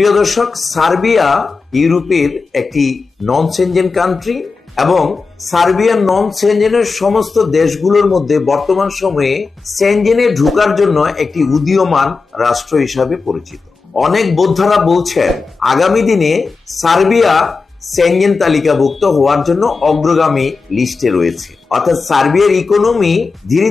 প্রিয় দর্শক, সার্বিয়া ইউরোপের একটি নন সেনজেন কান্ট্রি এবং সার্বিয়ার নন সেনজেনের সমস্ত দেশগুলোর মধ্যে বর্তমান সময়ে সেনজেনে ঢোকার জন্য একটি উদীয়মান রাষ্ট্র হিসাবে পরিচিত। অনেক বোদ্ধারা বলছেন, আগামী দিনে সার্বিয়া সেনজেন তালিকাভুক্ত হওয়ার জন্য অগ্রগামী লিস্টে রয়েছে। অর্থাৎ সার্বিয়ার ইকোনমি ধীরে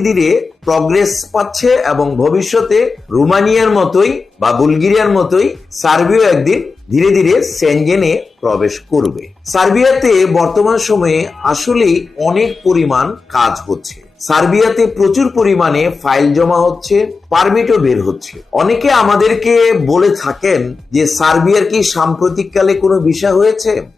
ধীরে প্রগ্রেস পাচ্ছে এবং ভবিষ্যতে রোমানিয়ার মতোই বা বুলগেরিয়ার মতোই সার্বিয়া একদিন ধীরে ধীরে সেনজেনে প্রবেশ করবে। সার্বিয়াতে বর্তমান সময়ে আসলেই অনেক পরিমাণ কাজ হচ্ছে। সার্বিয়াতে প্রচুর পরিমাণে ফাইল জমা হচ্ছে, পারমিটও বের হচ্ছে। অনেকে আমাদেরকে বলে থাকেন যে, সার্বিয়ার কি সাম্প্রতিককালে কোনো বিষয় হয়েছে?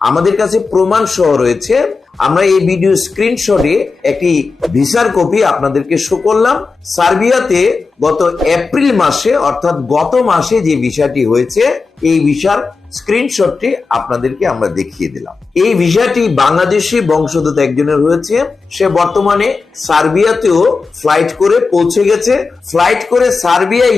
আমাদের কাছে প্রমাণ সহ রয়েছে আমরা এই ভিডিও স্ক্রিনশটে একটি ভিসার কপি আপনাদেরকে শো করলাম। সার্বিয়াতে গত এপ্রিল মাসে, অর্থাৎ গত মাসে যে ভিসাটি হয়েছে, এই ভিসার স্ক্রিনশটটি আপনাদেরকে আমরা দেখিয়ে দিলাম। এই ভিসাটি বাংলাদেশি বংশোদ্ভূত একজনের হয়েছে। সে বর্তমানে সার্বিয়াতেও ফ্লাইট করে পৌঁছে গেছে। ফ্লাইট করে সার্বিয়া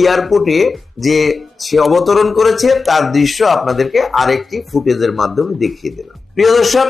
এয়ারপোর্টে যে সে অবতরণ করেছে, তার দৃশ্য আপনাদেরকে আরেকটি ফুটেজের মাধ্যমে দেখিয়ে দিলাম। প্রিয় দর্শক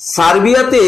সার্বিয়াতে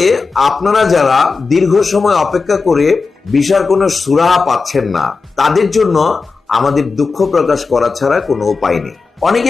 আপনারা যারা দীর্ঘ সময় অপেক্ষা করে ভিসার কোনো সুরাহা পাচ্ছেন না, তাদের জন্য আমাদের দুঃখ প্রকাশ করা ছাড়া কোনো উপায় নেই। অনেকে